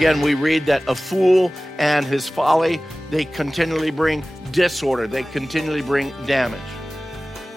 Again, we read that a fool and his folly, they continually bring disorder, they continually bring damage.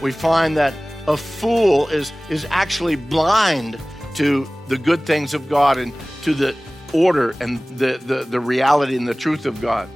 We find that a fool is, is actually blind to the good things of God and to the order and the, the, the reality and the truth of God.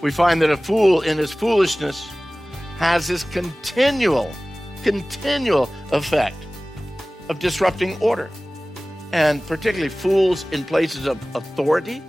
We find that a fool in his foolishness has this continual, continual effect of disrupting order and particularly fools in places of authority,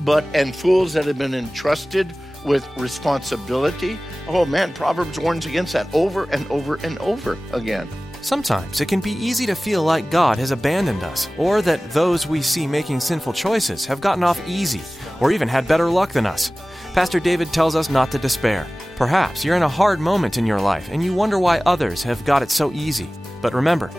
but and fools that have been entrusted with responsibility. Oh man, Proverbs warns against that over and over and over again. Sometimes it can be easy to feel like God has abandoned us, or that those we see making sinful choices have gotten off easy, or even had better luck than us. Pastor David tells us not to despair. Perhaps you're in a hard moment in your life and you wonder why others have got it so easy. But remember,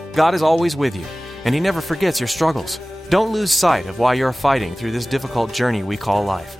God is always with you, and He never forgets your struggles. Don't lose sight of why you're fighting through this difficult journey we call life.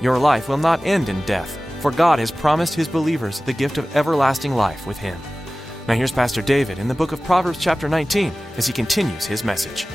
Your life will not end in death, for God has promised His believers the gift of everlasting life with Him. Now, here's Pastor David in the book of Proverbs, chapter 19, as he continues his message.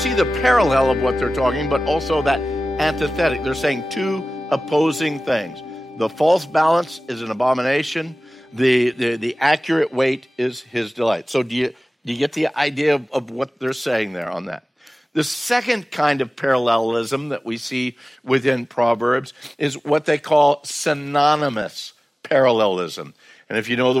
See the parallel of what they're talking, but also that antithetic. They're saying two opposing things. The false balance is an abomination. The, the, the accurate weight is his delight. So do you, do you get the idea of, of what they're saying there on that? The second kind of parallelism that we see within Proverbs is what they call synonymous parallelism. And if you know the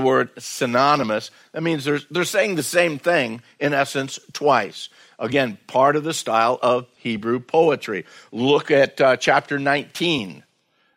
word synonymous, that means they're, they're saying the same thing in essence twice. Again, part of the style of Hebrew poetry. Look at uh, chapter 19,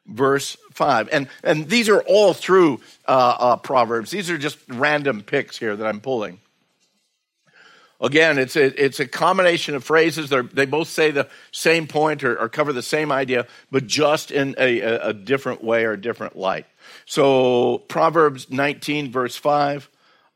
verse 5. And, and these are all through uh, uh, Proverbs. These are just random picks here that I'm pulling. Again, it's a, it's a combination of phrases. They're, they both say the same point or, or cover the same idea, but just in a, a, a different way or a different light. So, Proverbs 19, verse 5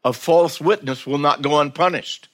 a false witness will not go unpunished,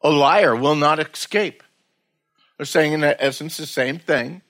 a liar will not escape. They're saying, in essence, the same thing,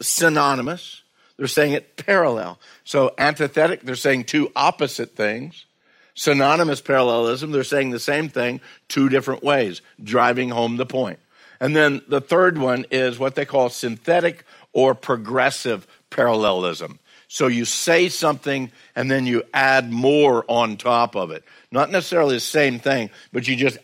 synonymous. They're saying it parallel. So, antithetic, they're saying two opposite things synonymous parallelism, they're saying the same thing two different ways, driving home the point. And then the third one is what they call synthetic or progressive parallelism. So you say something and then you add more on top of it. Not necessarily the same thing, but you just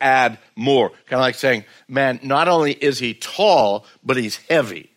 add more. Kind of like saying, man, not only is he tall, but he's heavy.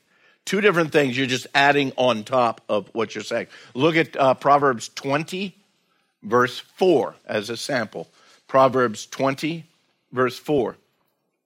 Two different things you're just adding on top of what you're saying. Look at uh, Proverbs 20, verse 4 as a sample. Proverbs 20, verse 4.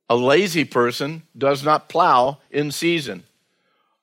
A lazy person does not plow in season.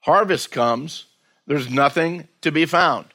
Harvest comes, there's nothing to be found.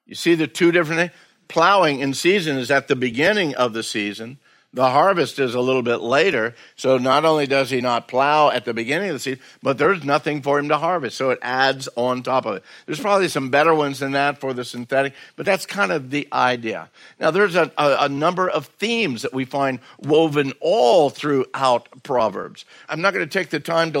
You see the two different things? Plowing in season is at the beginning of the season. The harvest is a little bit later. So not only does he not plow at the beginning of the season, but there's nothing for him to harvest. So it adds on top of it. There's probably some better ones than that for the synthetic, but that's kind of the idea. Now there's a, a, a number of themes that we find woven all throughout Proverbs. I'm not going to take the time to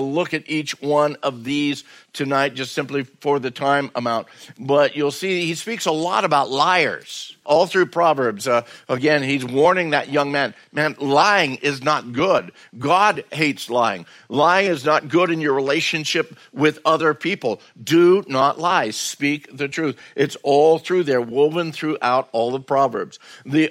look at each one of these tonight just simply for the time amount. But you'll see he speaks a lot about liars all through Proverbs. Uh, again, he's warning that young man man, lying is not good. God hates lying. Lying is not good in your relationship with other people. Do not lie. Speak the truth. It's all through there, woven throughout all the Proverbs. The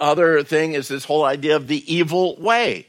other thing is this whole idea of the evil way.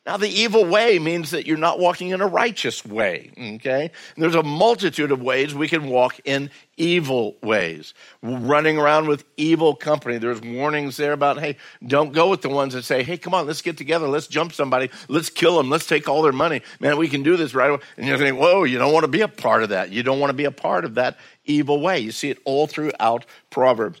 Now, the evil way means that you're not walking in a righteous way, okay? And there's a multitude of ways we can walk in evil ways. Running around with evil company. There's warnings there about, hey, don't go with the ones that say, hey, come on, let's get together, let's jump somebody, let's kill them, let's take all their money. Man, we can do this right away. And you're thinking, whoa, you don't want to be a part of that. You don't want to be a part of that evil way. You see it all throughout Proverbs.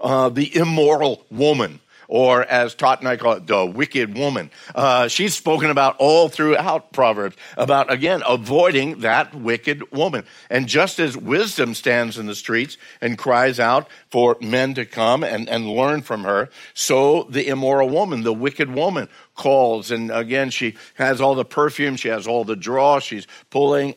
Uh, the immoral woman or as Todd and I call it, the wicked woman. Uh, she's spoken about all throughout Proverbs about, again, avoiding that wicked woman. And just as wisdom stands in the streets and cries out for men to come and, and learn from her, so the immoral woman, the wicked woman, calls. And again, she has all the perfume, she has all the draw, she's pulling.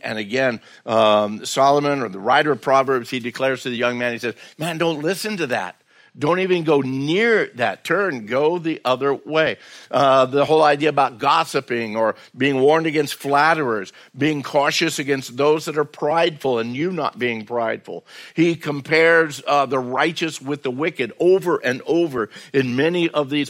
And again, um, Solomon, or the writer of Proverbs, he declares to the young man, he says, Man, don't listen to that. Don't even go near that turn. Go the other way. Uh, the whole idea about gossiping or being warned against flatterers, being cautious against those that are prideful and you not being prideful. He compares uh, the righteous with the wicked over and over in many of these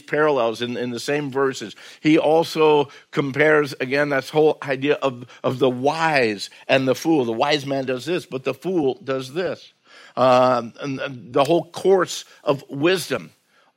parallels in, in the same verses. He also compares, again, that whole idea of, of the wise and the fool. The wise man does this, but the fool does this uh, the whole course of wisdom.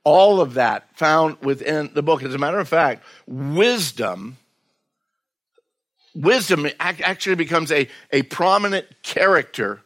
All of that found within the book. As a matter of fact, wisdom, wisdom actually becomes a, a prominent character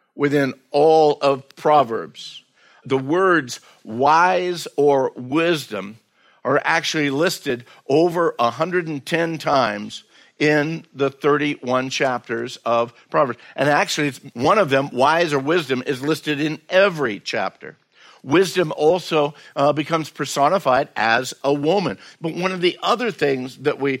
within all of Proverbs. The words wise or wisdom are actually listed over 110 times in the 31 chapters of Proverbs. And actually, it's one of them, wise or wisdom, is listed in every chapter. Wisdom also uh, becomes personified as a woman. But one of the other things that we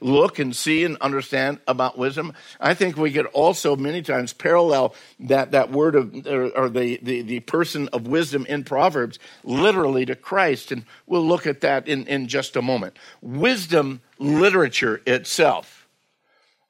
look and see and understand about wisdom, I think we could also many times parallel that, that word of, or, or the, the, the person of wisdom in Proverbs literally to Christ. And we'll look at that in, in just a moment. Wisdom literature itself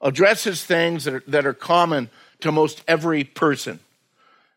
addresses things that are, that are common to most every person,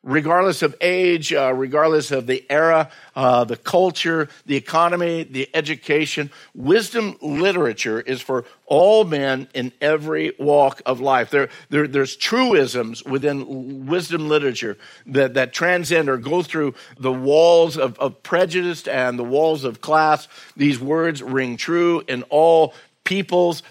regardless of age, uh, regardless of the era, uh, the culture, the economy, the education. Wisdom literature is for all men in every walk of life. There, there, there's truisms within wisdom literature that, that transcend or go through the walls of, of prejudice and the walls of class. These words ring true in all peoples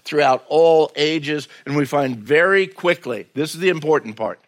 throughout all ages. And we find very quickly this is the important part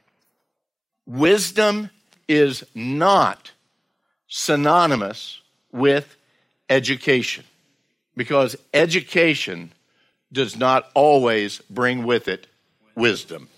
wisdom is not synonymous with education because education does not always bring with it wisdom.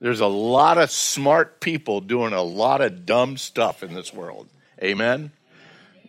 There's a lot of smart people doing a lot of dumb stuff in this world. Amen?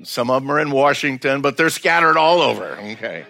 Some of them are in Washington, but they're scattered all over. Okay.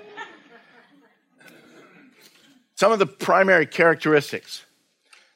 Some of the primary characteristics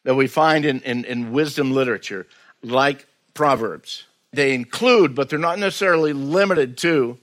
that we find in, in, in wisdom literature, like Proverbs, they include, but they're not necessarily limited to,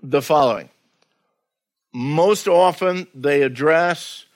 the following. Most often, they address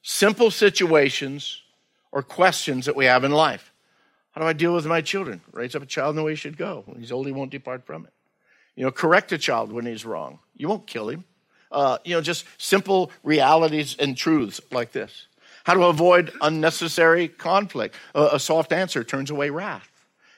simple situations or questions that we have in life. How do I deal with my children? Raise up a child in the way he should go. When he's old, he won't depart from it. You know, correct a child when he's wrong. You won't kill him uh, you know, just simple realities and truths like this. How to avoid unnecessary conflict. Uh, a soft answer turns away wrath.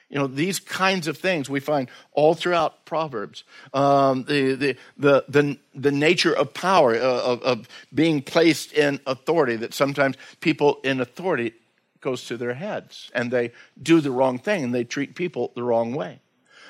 You know, these kinds of things we find all throughout Proverbs. Um, the, the, the, the, the nature of power, uh, of, of being placed in authority, that sometimes people in authority goes to their heads and they do the wrong thing and they treat people the wrong way.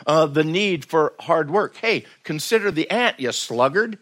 Uh, the need for hard work. Hey, consider the ant, you sluggard.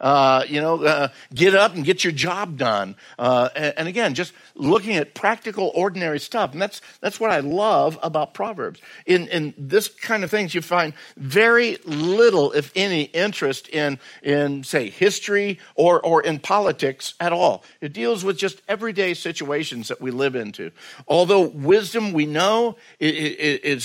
Uh, you know, uh, get up and get your job done. Uh, and, and, again, just looking at practical, ordinary stuff. And that's, that's what I love about Proverbs. In, in this kind of things, you find very little, if any, interest in, in say, history or, or in politics at all. It deals with just everyday situations that we live into. Although wisdom, we know, is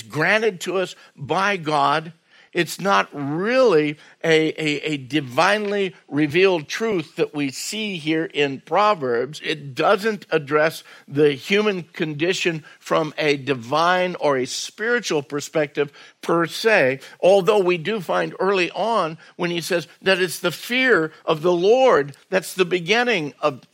granted to us by God it's not really a, a, a, divinely revealed truth that we see here in Proverbs. It doesn't address the human condition from a divine or a spiritual perspective per se, although we do find early on when he says that it's the fear of the Lord that's the beginning of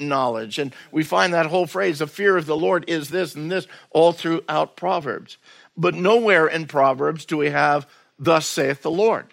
knowledge. And we find that whole phrase, the fear of the Lord is this and this, all throughout Proverbs. But nowhere in Proverbs do we have thus saith the Lord.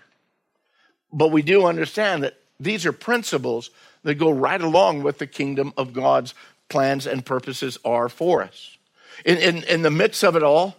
But we do understand that these are principles that go right along with the kingdom of God's plans and purposes are for us. In, in, in the midst of it all,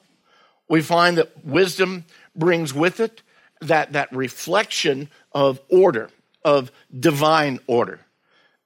we find that wisdom brings with it that, that reflection of order, of divine order.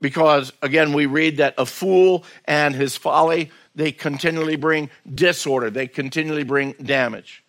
Because again, we read that a fool and his folly, they continually bring disorder, they continually bring damage.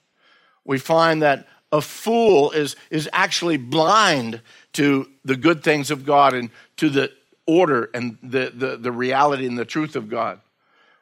We find that a fool is, is actually blind to the good things of God and to the order and the, the, the reality and the truth of God.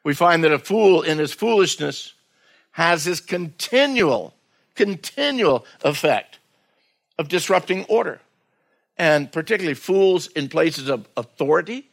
We find that a fool in his foolishness has this continual, continual effect of disrupting order. And particularly fools in places of authority,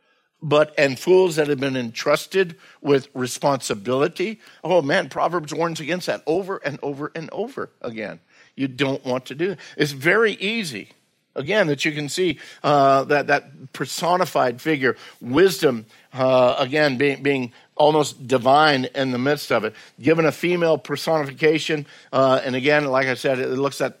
but and fools that have been entrusted with responsibility. Oh man, Proverbs warns against that over and over and over again. You don't want to do it. It's very easy. Again, that you can see uh, that that personified figure, wisdom, uh, again being being almost divine in the midst of it, given a female personification, uh, and again, like I said, it looks at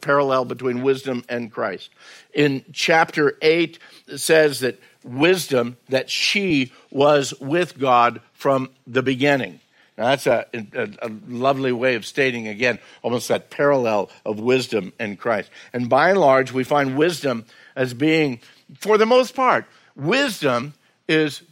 parallel between wisdom and Christ. In chapter eight, it says that wisdom that she was with God from the beginning. Now, that's a, a, a, lovely way of stating, again, almost that parallel of wisdom and Christ. And by and large, we find wisdom as being, for the most part, wisdom is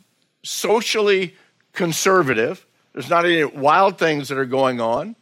socially conservative. There's not any wild things that are going on.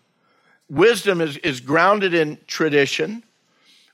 Wisdom is, is grounded in tradition.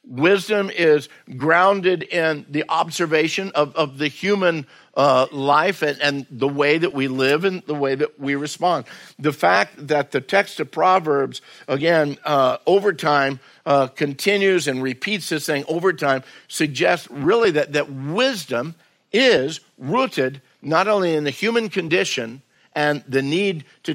Wisdom is grounded in the observation of, of the human uh, life and, and the way that we live and the way that we respond. The fact that the text of Proverbs, again, uh, over time, uh, continues and repeats this thing over time suggests really that, that wisdom is rooted not only in the human condition and the need to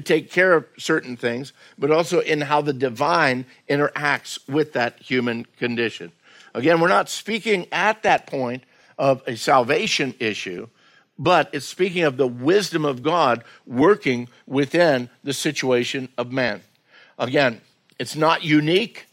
take care of certain things, but also in how the divine interacts with that human condition. Again, we're not speaking at that point of a salvation issue, but it's speaking of the wisdom of God working within the situation of man. Again, it's not unique.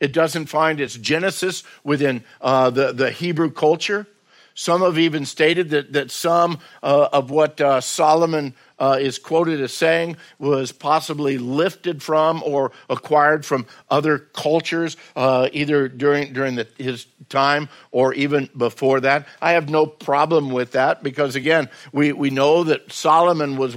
It doesn't find its genesis within uh, the, the Hebrew culture. Some have even stated that, that some uh, of what uh, Solomon uh, is quoted as saying was possibly lifted from or acquired from other cultures, uh, either during, during the, his time or even before that. I have no problem with that because, again, we, we know that Solomon was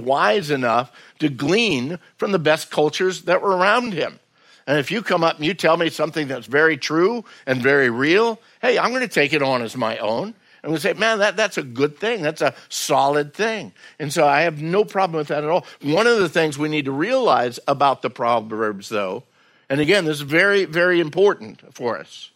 wise enough to glean from the best cultures that were around him. And if you come up and you tell me something that's very true and very real, hey, I'm going to take it on as my own. And we say, man, that, that's a good thing. That's a solid thing. And so I have no problem with that at all. One of the things we need to realize about the Proverbs, though, and again, this is very, very important for us,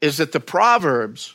is that the Proverbs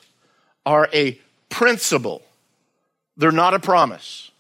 are a principle, they're not a promise.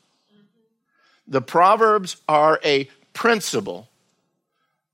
The Proverbs are a principle,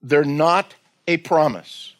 they're not a promise.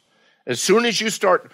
As soon as you start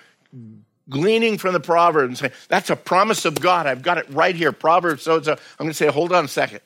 gleaning from the proverb and saying, that's a promise of God. I've got it right here. Proverbs so so. I'm going to say, hold on a second.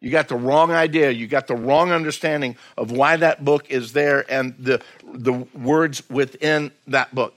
You got the wrong idea. You got the wrong understanding of why that book is there and the, the words within that book.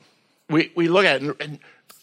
We, we look at it, and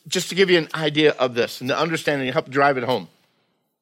just to give you an idea of this and the understanding, help drive it home.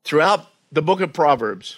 Throughout the book of Proverbs,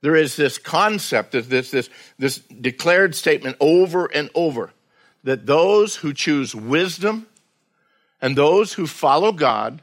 there is this concept, this, this, this declared statement over and over that those who choose wisdom and those who follow God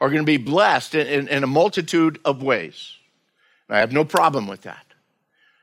are going to be blessed in, in, in a multitude of ways. And I have no problem with that.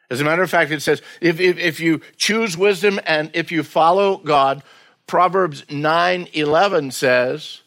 As a matter of fact, it says if, if, if you choose wisdom and if you follow God, Proverbs 9 11 says,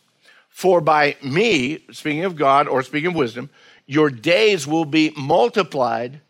For by me, speaking of God or speaking of wisdom, your days will be multiplied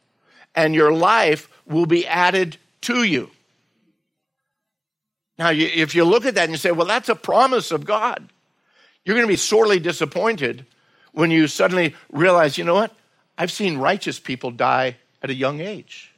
and your life will be added to you. Now, if you look at that and you say, well, that's a promise of God, you're going to be sorely disappointed when you suddenly realize, you know what? I've seen righteous people die at a young age.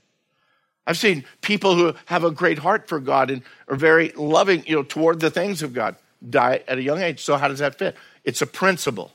I've seen people who have a great heart for God and are very loving, you know, toward the things of God die at a young age. So how does that fit? It's a principle.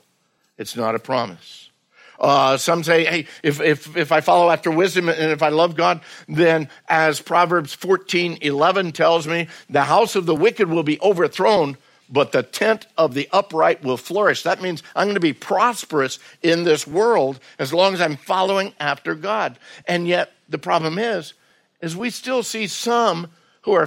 It's not a promise. Uh, some say, hey, if, if, if I follow after wisdom and if I love God, then as Proverbs 14 11 tells me, the house of the wicked will be overthrown, but the tent of the upright will flourish. That means I'm going to be prosperous in this world as long as I'm following after God. And yet, the problem is, is we still see some who are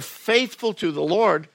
faithful to the Lord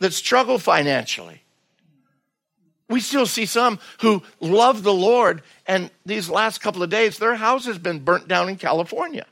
that struggle financially. We still see some who love the Lord, and these last couple of days, their house has been burnt down in California.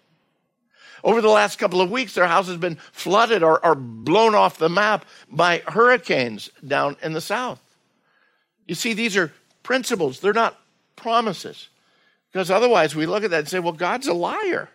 Over the last couple of weeks, their house has been flooded or, or blown off the map by hurricanes down in the south. You see, these are principles, they're not promises. Because otherwise, we look at that and say, well, God's a liar.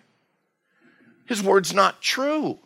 His word's not true.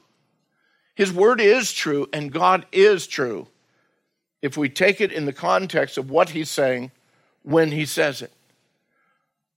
His word is true, and God is true if we take it in the context of what he's saying when he says it.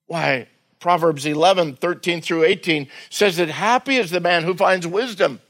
Why, Proverbs 11, 13 through 18 says that happy is the man who finds wisdom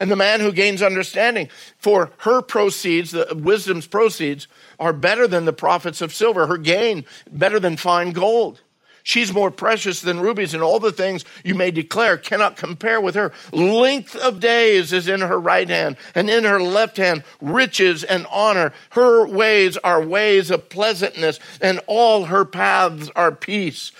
and the man who gains understanding. For her proceeds, the wisdom's proceeds, are better than the profits of silver, her gain better than fine gold. She's more precious than rubies, and all the things you may declare cannot compare with her. Length of days is in her right hand, and in her left hand, riches and honor. Her ways are ways of pleasantness, and all her paths are peace.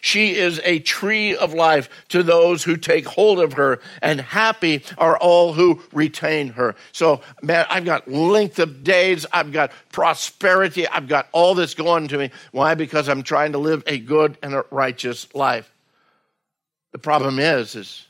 She is a tree of life to those who take hold of her, and happy are all who retain her. So, man, I've got length of days, I've got prosperity, I've got all this going to me. Why? Because I'm trying to live a good and a righteous life. The problem is, is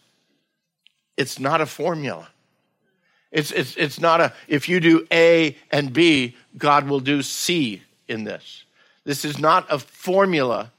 it's not a formula. It's, it's, it's not a, if you do A and B, God will do C in this. This is not a formula.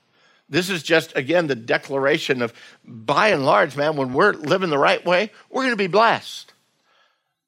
This is just, again, the declaration of, by and large, man, when we're living the right way, we're going to be blessed.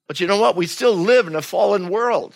But you know what? We still live in a fallen world.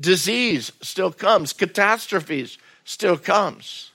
Disease still comes, catastrophes still comes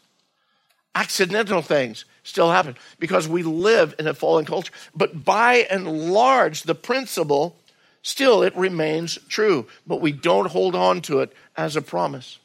accidental things still happen because we live in a fallen culture. But by and large, the principle still it remains true, but we don't hold on to it as a promise.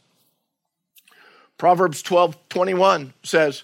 Proverbs 12 21 says,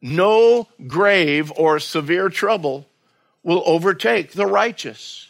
No grave or severe trouble will overtake the righteous,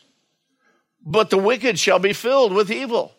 but the wicked shall be filled with evil.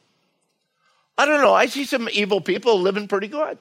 I don't know. I see some evil people living pretty good.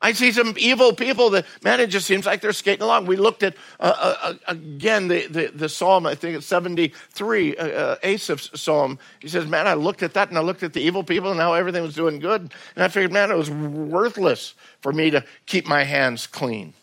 I see some evil people that, man, it just seems like they're skating along. We looked at, uh, uh, uh again, the, the, the, psalm, I think it's 73, uh, uh, Asaph's psalm. He says, man, I looked at that and I looked at the evil people and how everything was doing good. And I figured, man, it was worthless for me to keep my hands clean.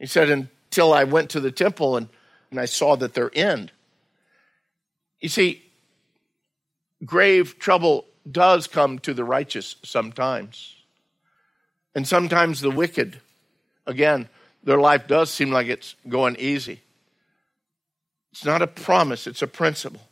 He said, until I went to the temple and, and I saw that they're in. You see, grave trouble does come to the righteous sometimes. And sometimes the wicked, again, their life does seem like it's going easy. It's not a promise, it's a principle.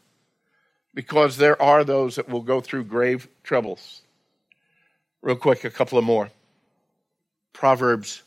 Because there are those that will go through grave troubles. Real quick, a couple of more. Proverbs,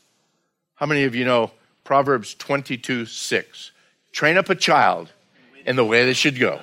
how many of you know Proverbs 22 6? Train up a child in the way they should go.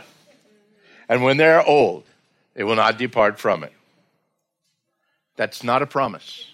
And when they're old, they will not depart from it. That's not a promise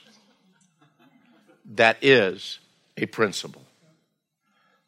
that is a principle.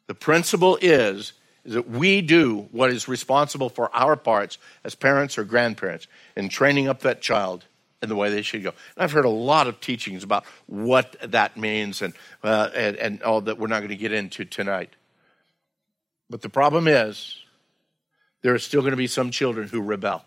The principle is, is that we do what is responsible for our parts as parents or grandparents in training up that child in the way they should go. And I've heard a lot of teachings about what that means and, uh, and, and all that we're not going to get into tonight. But the problem is, there are still going to be some children who rebel.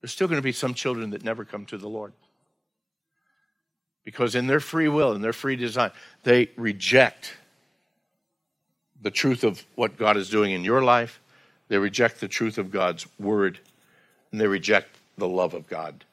There's still going to be some children that never come to the Lord because in their free will and their free design, they reject the truth of what God is doing in your life. They reject the truth of God's word, and they reject the love of God.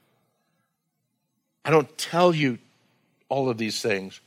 I don't tell you all of these things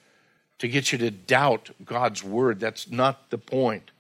to get you to doubt God's word. That's not the point.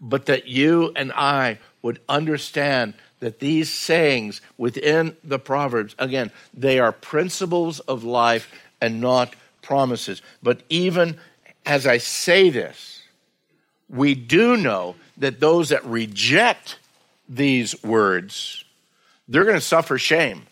but that you and I would understand that these sayings within the Proverbs, again, they are principles of life and not promises. But even as I say this, we do know that those that reject these words, they're going to suffer shame.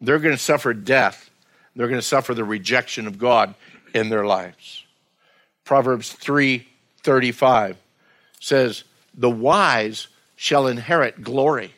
They're going to suffer death. They're going to suffer the rejection of God in their lives. Proverbs 3:35 says, "The wise shall inherit glory."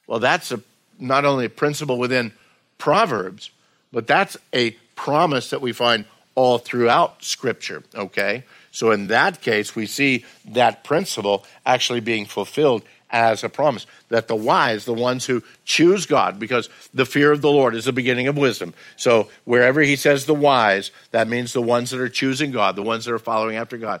Well, that's a, not only a principle within Proverbs, but that's a promise that we find all throughout Scripture, okay? So in that case, we see that principle actually being fulfilled as a promise that the wise, the ones who choose God, because the fear of the Lord is the beginning of wisdom. So wherever he says the wise, that means the ones that are choosing God, the ones that are following after God.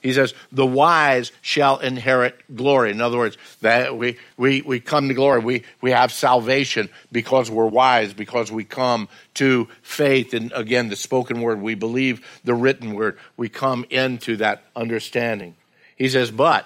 He says, the wise shall inherit glory. In other words, that we, we, we come to glory. We, we have salvation because we're wise, because we come to faith. And again, the spoken word, we believe the written word. We come into that understanding. He says, but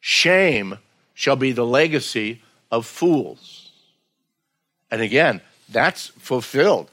Shame shall be the legacy of fools. And again, that's fulfilled.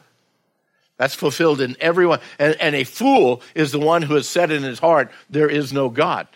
That's fulfilled in everyone. And, and, a fool is the one who has said in his heart, There is no God.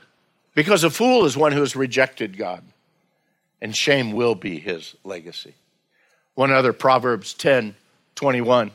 Because a fool is one who has rejected God. And shame will be his legacy. One other, Proverbs 10 21.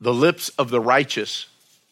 The lips of the righteous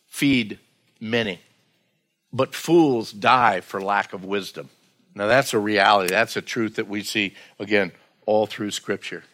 feed many but fools die for lack of wisdom. Now, that's a reality. That's a truth that we see, again, all through Scripture.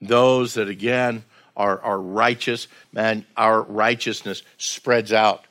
Those that, again, are, are righteous, man, our righteousness spreads out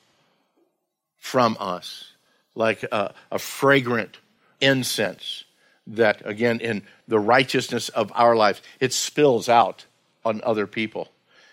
from us like a, a fragrant incense that, again, in the righteousness of our life, it spills out on other people.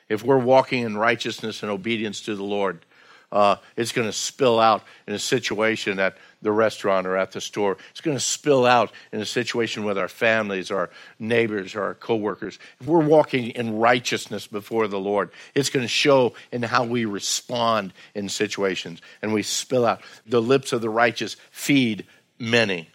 If we're walking in righteousness and obedience to the Lord, uh, it's going to spill out in a situation at the restaurant or at the store. It's going to spill out in a situation with our families, our neighbors, or our coworkers. If we're walking in righteousness before the Lord, it's going to show in how we respond in situations and we spill out. The lips of the righteous feed many,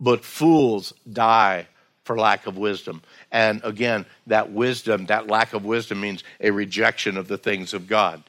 but fools die for lack of wisdom. And again, that wisdom, that lack of wisdom means a rejection of the things of God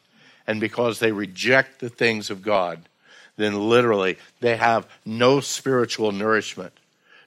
and because they reject the things of God, then literally they have no spiritual nourishment,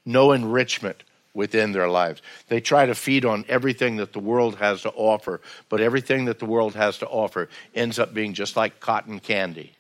no enrichment within their lives. They try to feed on everything that the world has to offer, but everything that the world has to offer ends up being just like cotton candy.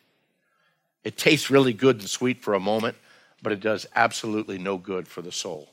It tastes really good and sweet for a moment, but it does absolutely no good for the soul.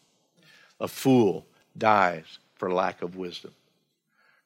A fool dies for lack of wisdom.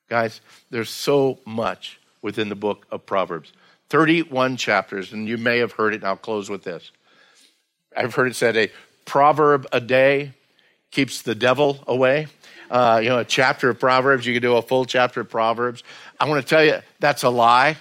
Guys, there's so much within the book of Proverbs. 31 chapters, and you may have heard it, and I'll close with this. I've heard it said a proverb a day keeps the devil away. Uh, you know, a chapter of Proverbs, you could do a full chapter of Proverbs. I want to tell you, that's a lie.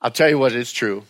I'll tell you what is true.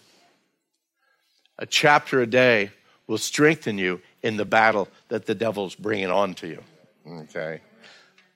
A chapter a day will strengthen you in the battle that the devil's bringing on to you. Okay?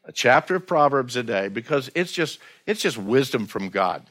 A chapter of Proverbs a day because it's just it's just wisdom from God.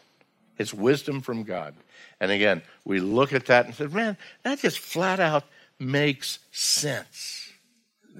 It's wisdom from God. And again, we look at that and say, man, that just flat out makes sense.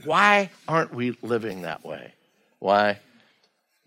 Why aren't we living that way? Why?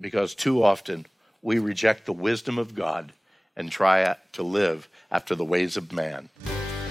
Because too often we reject the wisdom of God and try to live after the ways of man.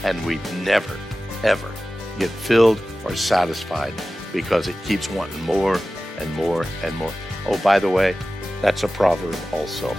And we never, ever get filled or satisfied because it keeps wanting more and more and more. Oh, by the way, that's a proverb also.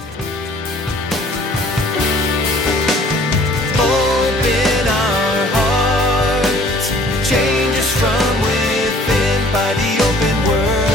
Open our hearts, change us from within by the open word.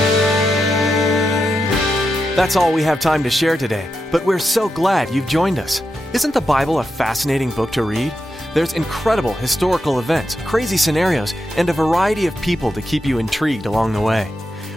That's all we have time to share today, but we're so glad you've joined us. Isn't the Bible a fascinating book to read? There's incredible historical events, crazy scenarios, and a variety of people to keep you intrigued along the way.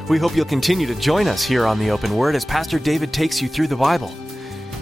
We hope you'll continue to join us here on the Open Word as Pastor David takes you through the Bible.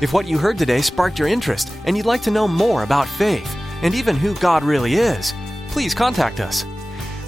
If what you heard today sparked your interest and you'd like to know more about faith and even who God really is, please contact us.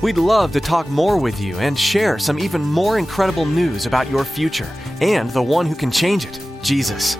We'd love to talk more with you and share some even more incredible news about your future and the one who can change it, Jesus.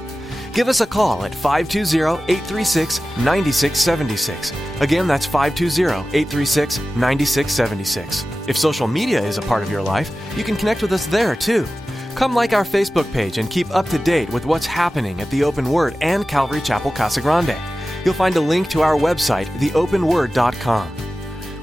Give us a call at 520 836 9676. Again, that's 520 836 9676. If social media is a part of your life, you can connect with us there too. Come like our Facebook page and keep up to date with what's happening at the Open Word and Calvary Chapel Casa Grande. You'll find a link to our website, theopenword.com.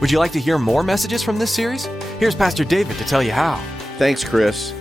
Would you like to hear more messages from this series? Here's Pastor David to tell you how. Thanks, Chris.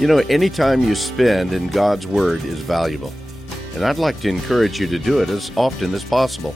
You know, any time you spend in God's Word is valuable, and I'd like to encourage you to do it as often as possible.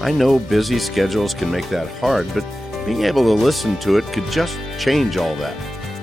I know busy schedules can make that hard, but being able to listen to it could just change all that.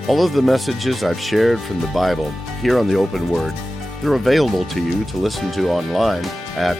All of the messages I've shared from the Bible here on the Open Word, they're available to you to listen to online at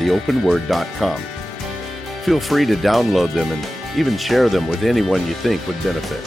theopenword.com. Feel free to download them and even share them with anyone you think would benefit.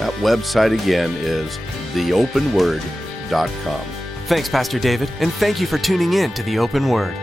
That website again is theopenword.com. Thanks, Pastor David, and thank you for tuning in to the Open Word.